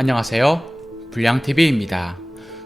안녕하세요. 불량TV입니다.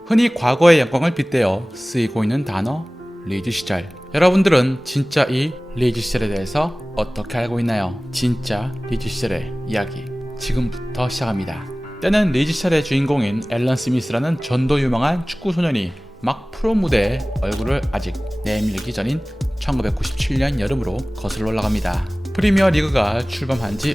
흔히 과거의 영광을 빗대어 쓰이고 있는 단어 리즈 시절. 여러분들은 진짜 이 리즈 시절에 대해서 어떻게 알고 있나요? 진짜 리즈 시절의 이야기 지금부터 시작합니다. 때는 리즈 시절의 주인공인 앨런 스미스라는 전도 유망한 축구 소년이 막 프로 무대에 얼굴을 아직 내밀기 전인 1997년 여름으로 거슬러 올라갑니다. 프리미어 리그가 출범한 지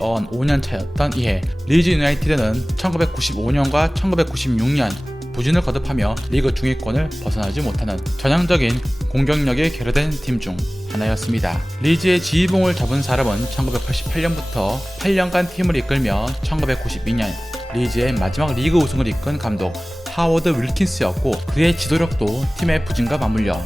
어언 5년 차였던 이해 리즈 유나이티드는 1995년과 1996년 부진을 거듭하며 리그 중위권을 벗어나지 못하는 전형적인 공격력이 결여된 팀 중 하나였습니다. 리즈의 지휘봉을 잡은 사람은 1988년부터 8년간 팀을 이끌며 1992년 리즈의 마지막 리그 우승을 이끈 감독 하워드 윌킨스였고 그의 지도력도 팀의 부진과 맞물려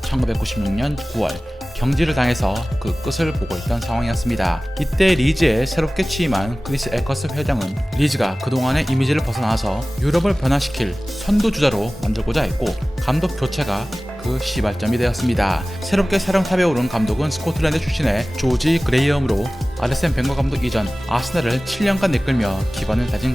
1996년 9월 경지를 당해서 그 끝을 보고 있던 상황이었습니다. 이때 리즈에 새롭게 취임한 크리스 에커스 회장은 리즈가 그동안의 이미지를 벗어나서 유럽을 변화시킬 선두주자로 만들고자 했고 감독 교체가 그 시발점이 되었습니다. 새롭게 사령탑에 오른 감독은 스코틀랜드 출신의 조지 그레이엄으로 아르센 벵거 감독 이전 아스날을 7년간 이끌며 기반을 다진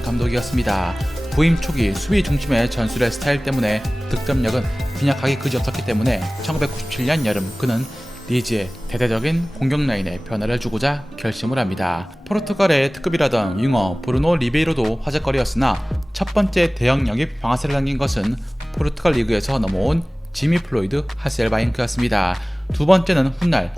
감독이었습니다. 부임 초기 수비 중심의 전술의 스타일 때문에 득점력은 빈약하기 그지없었기 때문에 1997년 여름 그는 리즈의 대대적인 공격 라인에 변화를 주고자 결심을 합니다. 포르투갈의 특급이라던 윙어 브루노 리베이로도 화제거리였으나 첫 번째 대형 영입 방아쇠를 당긴 것은 포르투갈 리그에서 넘어온 지미 플로이드 하셀바잉크였습니다. 두 번째는 훗날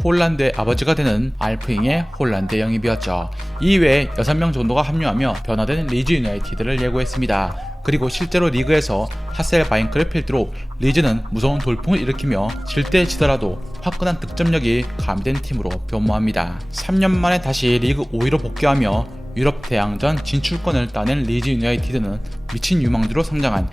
홀란드의 아버지가 되는 알프잉의 홀란드 영입이었죠. 이외에 6명 정도가 합류하며 변화된 리즈 유나이티드를 예고했습니다. 그리고 실제로 리그에서 하셀바잉크를 필두로 리즈는 무서운 돌풍을 일으키며 질 때 지더라도 화끈한 득점력이 가미된 팀으로 변모합니다. 3년 만에 다시 리그 5위로 복귀하며 유럽 대항전 진출권을 따낸 리즈 유나이티드는 미친 유망주로 성장한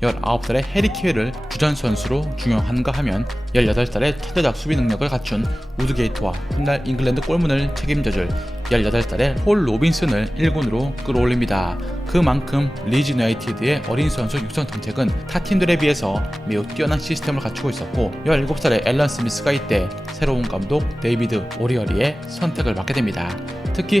19살의 해리 키웨를 주전 선수로 중용한가 하면 18살의 천재적 수비 능력을 갖춘 우드게이트와 훗날 잉글랜드 골문을 책임져줄 18살의 폴 로빈슨을 1군으로 끌어올립니다. 그만큼 리즈 유나이티드의 어린 선수 육성 정책은 타 팀들에 비해서 매우 뛰어난 시스템을 갖추고 있었고 17살의 앨런 스미스가 이때 새로운 감독 데이비드 오리어리의 선택을 받게 됩니다. 특히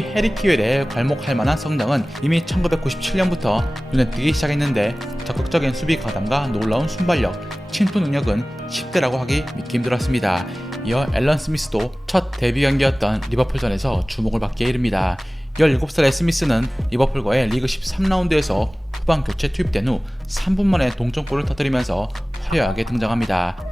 해리 키웰의 괄목할 만한 성장은 이미 1997년부터 눈에 띄기 시작했는데 적극적인 수비 가담과 놀라운 순발력, 침투 능력은 10대라고 하기 믿기 힘들었습니다. 이어 앨런 스미스도 첫 데뷔 경기였던 리버풀전에서 주목을 받게 이릅니다. 17살의 스미스는 리버풀과의 리그 13라운드에서 후반 교체 투입된 후 3분 만에 동점골을 터뜨리면서 화려하게 등장합니다.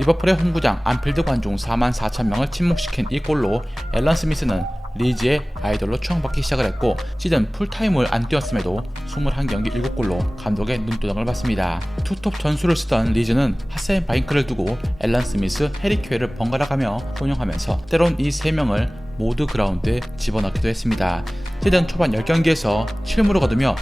리버풀의 홈구장 안필드 관중 4만 4천 명을 침묵시킨 이 골로 앨런 스미스는 리즈의 아이돌로 추앙받기 시작을 했고 시즌 풀타임을 안 뛰었음에도 21경기 7골로 감독의 눈도장을 받습니다. 투톱 전술을 쓰던 리즈는 하센 바잉크를 두고 앨런 스미스, 해리 퀘를 번갈아가며 혼용하면서 때론 이 3명을 모두 그라운드에 집어넣기도 했습니다. 시즌 초반 10경기에서 7무를 거두며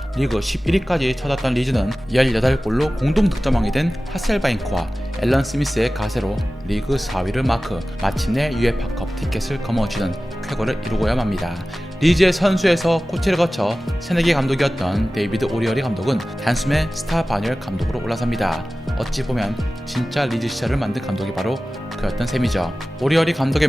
리그 11위까지 쳐졌던 리즈는 18골로 공동 득점왕이 된 하셀바잉크와 앨런 스미스의 가세로 리그 4위를 마크 마침내 UEFA컵 티켓을 거머쥐는 쾌거를 이루고야 맙니다. 리즈의 선수에서 코치를 거쳐 새내기 감독이었던 데이비드 오리어리 감독은 단숨에 스타 반열 감독으로 올라섭니다. 어찌 보면 진짜 리즈 시절을 만든 감독이 바로 그였던 셈이죠. 오리어리 감독의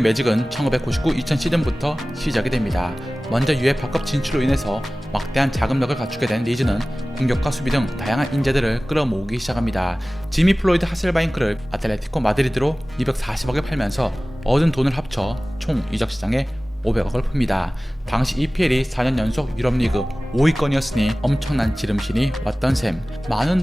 매직은 1999-2000 시즌부터 시작이 됩니다. 먼저 UEFA컵 진출로 인해서 막대한 자금력을 갖추게 된 리즈는 공격과 수비 등 다양한 인재들을 끌어모으기 시작합니다. 지미 플로이드 하셀바잉크를 아틀레티코 마드리드로 240억에 팔면서 얻은 돈을 합쳐 총 이적 시장에 500억을 풉니다. 당시 EPL이 4년 연속 유럽리그 5위권이었으니 엄청난 지름신이 왔던 셈. 많은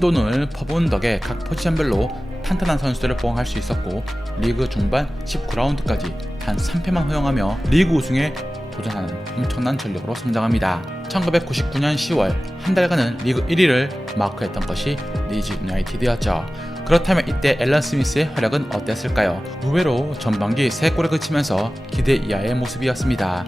돈을 퍼부은 덕에 각 포지션별로 탄탄한 선수들을 보강할 수 있었고 리그 중반 19라운드까지 단 3패만 허용하며 리그 우승에 도전하는 엄청난 전력으로 성장합니다. 1999년 10월 한 달간은 리그 1위를 마크했던 것이 리즈 유나이티드였죠. 그렇다면 이때 앨런 스미스의 활약은 어땠을까요? 의외로 전반기 3골에 그치면서 기대 이하의 모습이었습니다.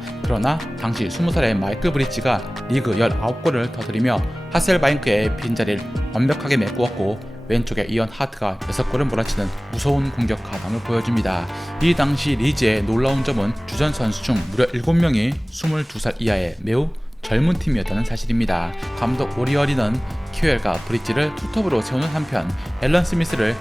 그러나 당시 20살의 마이클 브리지가 리그 19골을 터뜨리며 하셀바잉크의 빈자리를 완벽하게 메꾸었고 왼쪽에 이언 하트가 6골을 몰아치는 무서운 공격 가담을 보여줍니다. 이 당시 리즈의 놀라운 점은 주전 선수 중 무려 7명이 22살 이하의 매우 젊은 팀이었다는 사실입니다. 감독 오리어리는 키웰과 브릿지를 투톱으로 세우는 한편 앨런 스미스를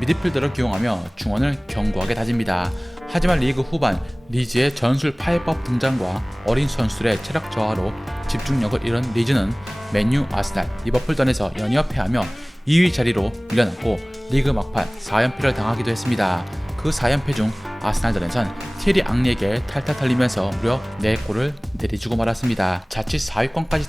미드필더로 기용하며 중원을 견고하게 다집니다. 하지만 리그 후반 리즈의 전술 파해법 등장과 어린 선수들의 체력 저하로 집중력을 잃은 리즈는 맨유, 아스날, 리버풀 전에서 연이어 패하며 2위 자리로 밀려났고 리그 막판 4연패를 당하기도 했습니다. 그 4연패 중 아스날전에선 티에리 앙리에게 탈탈 털리면서 무려 4골을 내리주고 말았습니다. 자칫 4위권까지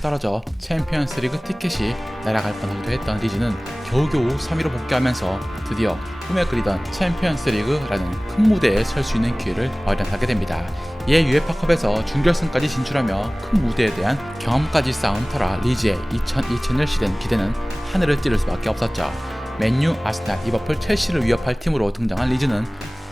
떨어져 챔피언스 리그 티켓이 날아갈 뻔하기도 했던 리즈는 겨우겨우 3위로 복귀하면서 드디어 꿈에 그리던 챔피언스 리그라는 큰 무대에 설 수 있는 기회를 마련하게 됩니다. 이에 유에파컵에서 준결승까지 진출하며 큰 무대에 대한 경험까지 쌓은 터라 리즈의 2000-2001 시즌 기대는 하늘을 찌를 수밖에 없었죠. 맨유, 아스날, 리버풀, 첼시를 위협할 팀으로 등장한 리즈는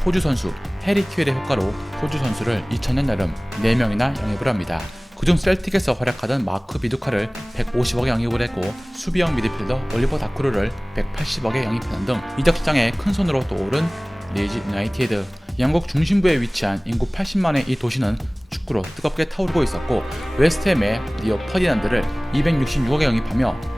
호주 선수 해리 큐엘의 효과로 호주 선수를 2000년 여름 4명이나 영입을 합니다. 그중 셀틱에서 활약하던 마크 비두카를 150억에 영입을 했고 수비형 미드필더 올리버 다크루를 180억에 영입하는 등 이적 시장에 큰 손으로 떠오른 리즈 유나이티드 영국 중심부에 위치한 인구 80만의 이 도시는 축구로 뜨겁게 타오르고 있었고 웨스트햄의 리오 퍼디난드를 266억에 영입하며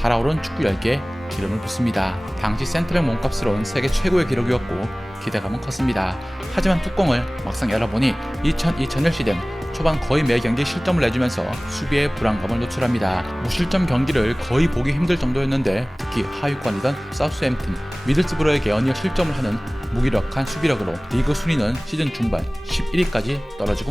달아오른 축구 열기에 기름을 붓습니다. 당시 센트럴 몸값으로는 세계 최고의 기록이었고 기대감은 컸습니다. 하지만 뚜껑을 막상 열어보니 2000-2001 시즌 초반 거의 매 경기 실점을 내주면서 수비에 불안감을 노출합니다. 무실점 경기를 거의 보기 힘들 정도였는데 특히 하위권이던 사우스햄튼, 미들스브로에게 연이어 실점을 하는 무기력한 수비력으로 리그 순위는 시즌 중반 11위까지 떨어지고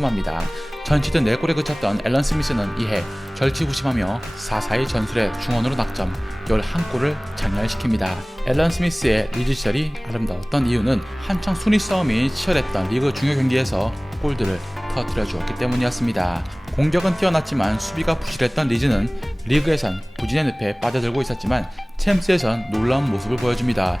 맙니다. 전 시즌 4골에 그쳤던 앨런 스미스는 이해 절치부심하며 4-4의 전술에 중원으로 낙점 11골을 장렬시킵니다. 앨런 스미스의 리즈 시절이 아름다웠던 이유는 한창 순위 싸움이 치열했던 리그 중요 경기에서 골들을 터뜨려 주었기 때문이었습니다. 공격은 뛰어났지만 수비가 부실했던 리즈는 리그에선 부진의 늪에 빠져들고 있었지만 챔스에선 놀라운 모습을 보여줍니다.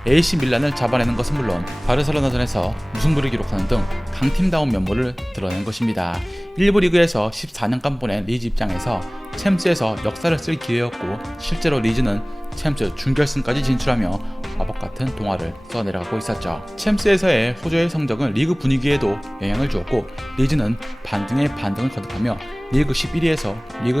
AC 밀란을 잡아내는 것은 물론 바르셀로나전에서 무승부를 기록하는 등 강팀다운 면모를 드러낸 것입니다. 일부 리그에서 14년간 보낸 리즈 입장에서 챔스에서 역사를 쓸 기회였고 실제로 리즈는 챔스 준결승까지 진출하며 마법 같은 동화를 써내려가고 있었죠. 챔스에서의 호조의 성적은 리그 분위기에도 영향을 주었고 리즈는 반등의 반등을 거듭하며 리그 11위에서 리그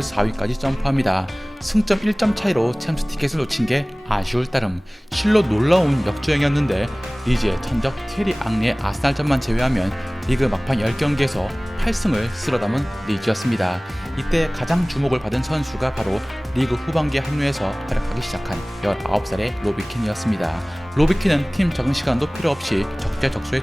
4위까지 점프합니다. 승점 1점 차이로 챔스 티켓을 놓친 게 아쉬울 따름 실로 놀라운 역주행이었는데 리즈의 천적 티에리 앙리의 아스날전만 제외하면 리그 막판 10경기에서 8승을 쓸어 담은 리즈였습니다. 이때 가장 주목을 받은 선수가 바로 리그 후반기에 합류해서 활약하기 시작한 19살의 로비킨이었습니다. 로비킨은 팀 적응 시간도 필요 없이 적재적소에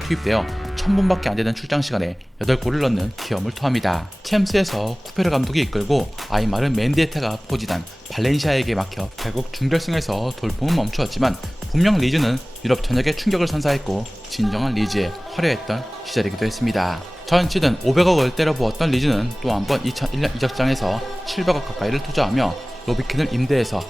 투입되어 1000분밖에 안 되는 출장 시간에 8골을 넣는 기염을 토합니다. 챔스에서 쿠페르 감독이 이끌고 아이마르 맨디에테가 포진한 발렌시아에게 막혀 결국 준결승에서 돌풍은 멈추었지만 분명 리즈는 유럽 전역에 충격을 선사했고 진정한 리즈에 화려했던 시절이기도 했습니다. 전 시즌 500억을 때려부었던 리즈는 또 한 번 2001년 이적장에서 700억 가까이를 투자하며 로비킨을 임대해서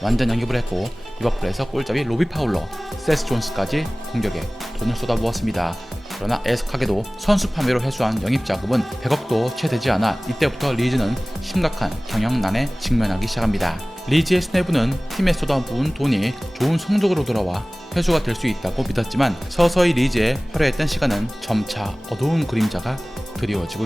완전 영입을 했고 리버풀에서 골잡이 로비 파울러, 세스 존스까지 공격에 돈을 쏟아부었습니다. 그러나 애석하게도 선수 판매로 회수한 영입 자금은 100억도 채 되지 않아 이때부터 리즈는 심각한 경영난에 직면하기 시작합니다. 리즈의 수뇌부는 팀에 쏟아부은 돈이 좋은 성적으로 돌아와 회수가 될 수 있다고 믿었지만 서서히 리즈의 화려했던 시간은 점차 어두운 그림자가 그리워지고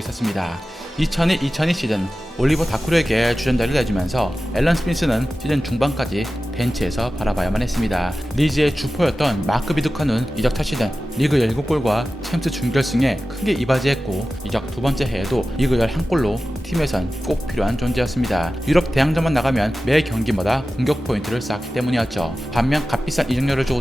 있었습니다. 2002-2002 시즌 올리버 다쿠르에게 주전자를 내주면서 앨런 스미스는 시즌 중반까지 벤치에서 바라봐야만 했습니다. 리즈의 주포였던 마크 비두카는 이적 첫 시즌 리그 17골과 챔스 준결승에 크게 이바지했고 이적 두 번째 해에도 리그 11골로 팀에선 꼭 필요한 존재였습니다. 유럽 대항전만 나가면 매 경기마다 공격 포인트를 쌓았기 때문이었죠. 반면 값비싼 이적료를 주고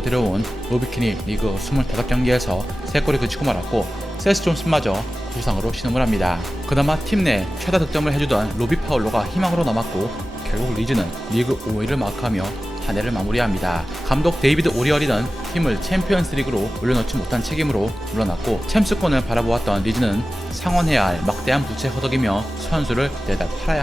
데려온 로비킨이 리그 25경기에서 3골에 그치고 말았고 세스 존슨마저 부상으로 신음을 합니다. 그나마 팀 내 최다 득점을 해주던 로비 파울로가 희망으로 남았고 결국 리즈는 리그 5위를 마크하며 한 해를 마무리합니다. 감독 데이비드 오리얼이는 팀을 챔피언스 리그로 올려놓지 못한 책임으로 물러났고 챔스권을 바라보았던 리즈는 상환해야 할 막대한 부채 허덕이며 선수를 내다 팔아야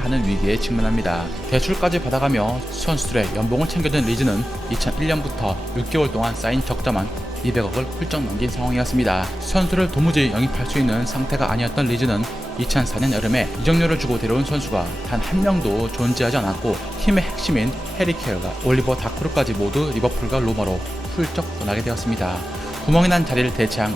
하는 위기에 직면합니다. 대출까지 받아가며 선수들의 연봉을 챙겨준 리즈는 2001년부터 6개월 동안 쌓인 적자만 200억을 훌쩍 넘긴 상황이었습니다. 선수를 도무지 영입할 수 있는 상태가 아니었던 리즈는 2004년 여름에 이적료를 주고 데려온 선수가 단 한 명도 존재하지 않았고 팀의 핵심인 해리 케어가 올리버 다크루까지 모두 리버풀과 로마로 훌쩍 떠나게 되었습니다. 구멍이 난 자리를 대체한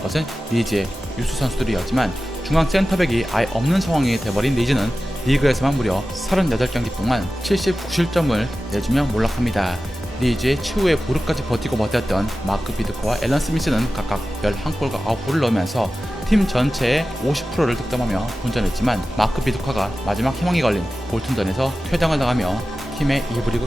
것은 리즈의 유수 선수들이었지만 중앙 센터백이 아예 없는 상황이 돼버린 리즈는 리그에서만 무려 38경기 동안 79실점을 내주며 몰락합니다. 리즈의 최후의 보루까지 버티고 버텼던 마크 비드코와 앨런 스미스는 각각 11골과 9골을 넣으면서 팀 전체의 50%를 득점하며 분전했지만 마크 비드코가 마지막 희망이 걸린 볼튼전에서 퇴장을 당하며 팀의 2부 리그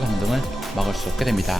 강등을 막을 수 없게 됩니다.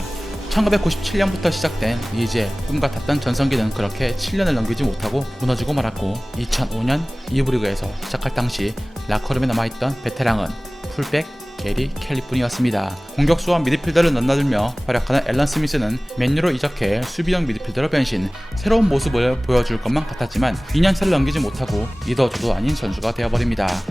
1997년부터 시작된 리즈의 꿈 같았던 전성기는 그렇게 7년을 넘기지 못하고 무너지고 말았고 2005년 2부 리그에서 시작할 당시 라커룸에 남아있던 베테랑은 풀백 게리 캘리뿐이었습니다. 공격수와 미드필더를 넘나들며 활약하는 앨런 스미스는 맨유로 이적해 수비형 미드필더로 변신, 새로운 모습을 보여줄 것만 같았지만 2년차를 넘기지 못하고 이도저도 아닌 선수가 되어버립니다.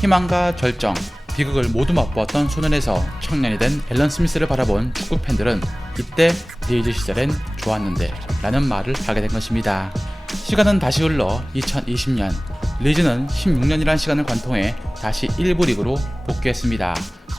희망과 절정, 비극을 모두 맛보았던 소년에서 청년이 된 앨런 스미스를 바라본 축구 팬들은 이때 리즈 시절엔 좋았는데 라는 말을 하게 된 것입니다. 시간은 다시 흘러 2020년 리즈는 16년이라는 시간을 관통해 다시 1부 리그로 복귀했습니다.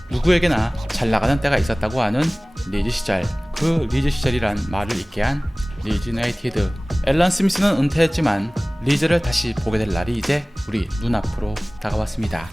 누구에게나 잘 나가는 때가 있었다고 하는 리즈 시절 그 리즈 시절이란 말을 잊게 한 리즈 유나이티드 앨런 스미스는 은퇴했지만 리즈를 다시 보게 될 날이 이제 우리 눈앞으로 다가왔습니다.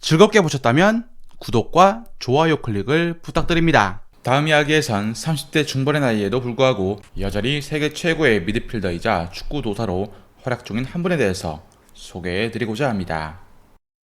즐겁게 보셨다면 구독과 좋아요 클릭을 부탁드립니다. 다음 이야기에선 30대 중반의 나이에도 불구하고 여전히 세계 최고의 미드필더이자 축구 도사로 활약 중인 한 분에 대해서 소개해 드리고자 합니다.